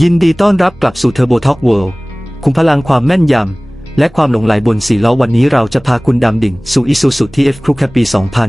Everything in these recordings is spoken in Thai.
ยินดีต้อนรับกลับสู่ Turbo Talk World คุมพลังความแม่นยำ และความหลงไหลบนสีล้อวันนี้เราจะพาคุณดำดิ่งสู่ Isuzu TF Crew Cab ปี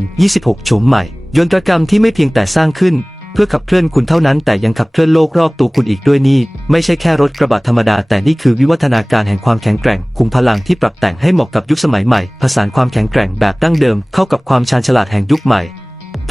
2026 โฉมใหม่ ยนตรกรรมที่ไม่เพียงแต่สร้างขึ้น เพื่อขับเคลื่อนคุณเท่านั้นแต่ยังขับเคลื่อนโลกรอบตัวคุณอีกด้วยนี่ ไม่ใช่แค่รถกระบะธรรมดา แต่นี่คือวิวัฒนาการแห่งความแข็งแกร่ง คุมพลังที่ปรับแต่งให้เหมาะกับยุคสมัยใหม่ ผสานความแข็งแกร่งแบบดั้งเดิมเข้ากับความชาญฉลาดแห่งยุคใหม่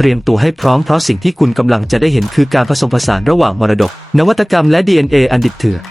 ตรียมตัวให้พร้อมเพราะสิ่งที่คุณกำลังจะได้เห็นคือการผสมผสานระหว่างมรดก นวัตกรรมและ DNA อันดิบเถื่อน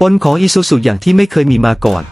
ปนของ Isuzu อย่างที่ไม่เคยมีมาก่อน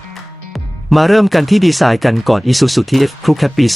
มาเริ่มกันที่ดีไซน์กันก่อน Isuzu TF Crew Cab ปี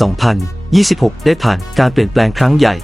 2026 ได้ผ่านการเปลี่ยนแปลงครั้งใหญ่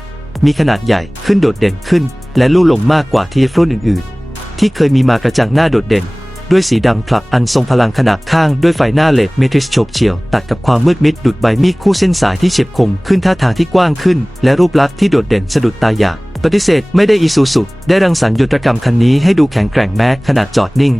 มีขนาดใหญ่ขึ้นโดดเด่นขึ้น และลู่ลมมากกว่า TF รุ่นอื่น ๆ ที่เคยมีมากระจังหน้าโดดเด่น ด้วยสีดำผลักอันทรงพลังขนาดข้างด้วยไฟหน้าเลดเมทริสโฉบเฉี่ยว ตัดกับความมืดมิดดุดใบมีดคู่เส้นสายที่เฉียบคมขึ้นท่าทางที่กว้างขึ้น และรูปลักษณ์ที่โดดเด่นสะดุดตาอย่างปฏิเสธไม่ได้อีซูซุได้รังสรรค์ยนตรกรรมคันนี้ให้ดูแข็งแกร่งแม้ขนาดจอดนิ่ง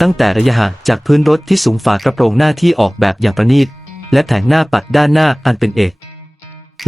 ตั้งแต่ระยะห่างจากพื้นรถที่สูงฝากระโปรงหน้าที่ออกแบบอย่างประณีตและแผงหน้าปัดด้านหน้าอันเป็นเอก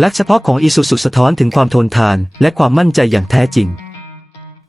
ลักษณ์เฉพาะของอีซูซุสะท้อนถึงความทนทาน และความมั่นใจอย่างแท้จริง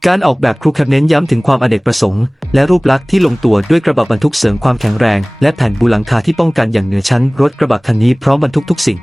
การออกแบบครูแคบเน้นย้ำถึงความอเนกประสงค์ และรูปลักษณ์ที่ลงตัวด้วยกระบะบรรทุกเสริมความแข็งแรง และแผ่นบูหลังคาที่ป้องกันอย่างเหนือชั้น รถกระบะคันนี้พร้อมบรรทุกทุกสิ่ง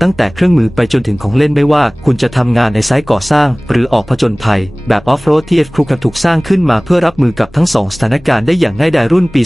ตั้งแต่เครื่องมือไปจนถึงของเล่นไม่ว่า คุณจะทำงานในไซต์ก่อสร้าง หรือออกผจญภัย แบบออฟโรดที่ F ครูแคบถูกสร้างขึ้นมาเพื่อรับมือกับทั้งสองสถานการณ์ได้อย่างง่ายดายรุ่นปี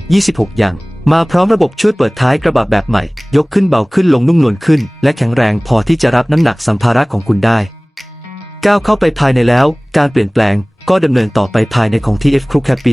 2026 อย่างมาพร้อมระบบช่วยเปิดท้ายกระบะแบบใหม่ ยกขึ้นเบาขึ้นลงนุ่มนวลขึ้น และแข็งแรงพอที่จะรับน้ำหนักสัมภาระของคุณได้ ก้าวเข้าไปภายในแล้ว การเปลี่ยนแปลงก็ดำเนินต่อไปภายในของ TF Crew Cab ปี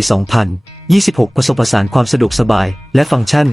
2026 ผสมผสานความสะดวกสบาย และฟังก์ชัน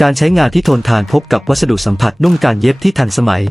การใช้งานที่ทนทานพบกับวัสดุสัมผัสนุ่มการเย็บที่ทันสมัย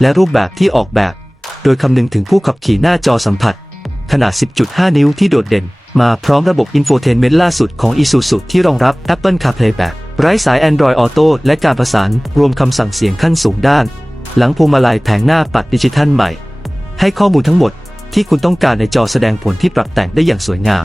และรูปแบบที่ออกแบบ โดยคำนึงถึงผู้ขับขี่หน้าจอสัมผัส ขนาด 10.5 นิ้วที่โดดเด่น มาพร้อมระบบอินโฟเทนเมนต์ล่าสุดของ Isuzu ที่รองรับ Apple CarPlay แบบไร้สาย Android Auto และการประสานรวมคำสั่งเสียงขั้นสูงด้าน หลังพวงมาลัยแผงหน้าปัดดิจิทัลใหม่ ให้ข้อมูลทั้งหมดที่คุณต้องการในจอแสดงผลที่ปรับแต่งได้อย่างสวยงาม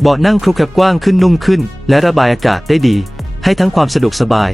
เบาะนั่งครุกกว้างขึ้นนุ่มขึ้น และระบายอากาศได้ดี ให้ทั้งความสะดวกสบาย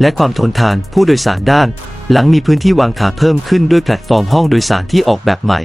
และความทนทานผู้โดยสารด้าน หลังมีพื้นที่วางขาเพิ่มขึ้นด้วยแพลตฟอร์มห้องโดยสารที่ออกแบบใหม่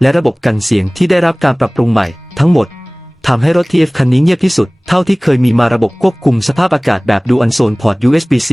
และระบบกันเสียงที่ได้รับการปรับปรุงใหม่ ทั้งหมดทำให้รถ TF คันนี้เงียบที่สุดเท่าที่เคยมีมาระบบควบคุมสภาพอากาศแบบดูอันโซนพอร์ต USB-C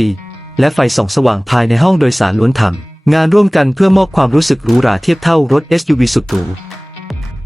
และไฟส่องสว่างภายในห้องโดยสารล้วนทำ งานร่วมกันเพื่อมอบความรู้สึกหรูหราเทียบเท่ารถ SUV สุดหรู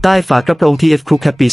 ใต้ฝากระโปรง TF Crew Cab ปี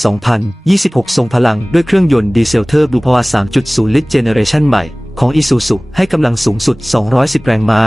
2026 ทรงพลังด้วยเครื่องยนต์ดีเซลเทอร์บูพาวา3.0 ลิตรเจเนเรชันใหม่ของ Isuzu ให้กำลังสูงสุด 210 แรงม้า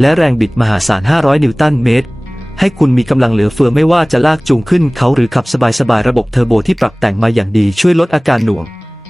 และแรงบิดมหาศาล 500 นิวตันเมตร ให้คุณมีกำลังเหลือเฟือไม่ว่าจะลากจูงขึ้นเขาหรือขับสบายๆ ระบบเทอร์โบที่ปรับแต่งมาอย่างดีช่วยลดอาการหน่วง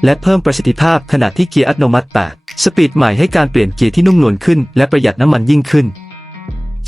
และเพิ่มประสิทธิภาพขณะที่เกียร์อัตโนมัติ 8 สปีดใหม่ให้การเปลี่ยนเกียร์ที่นุ่มนวลขึ้น และประหยัดน้ำมันยิ่งขึ้น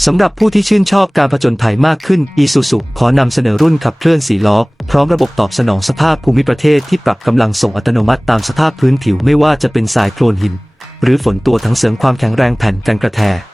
สำหรับผู้ที่ชื่นชอบการผจญภัยมากขึ้น อีซูซุขอนำเสนอรุ่นขับเคลื่อนสีล้อ พร้อมระบบตอบสนองสภาพภูมิประเทศที่ปรับกำลังส่งอัตโนมัติตามสภาพพื้นผิวไม่ว่าจะเป็นทรายโคลนหิน หรือฝนตัวทั้งเสริมความแข็งแรงแผ่นกันกระแทก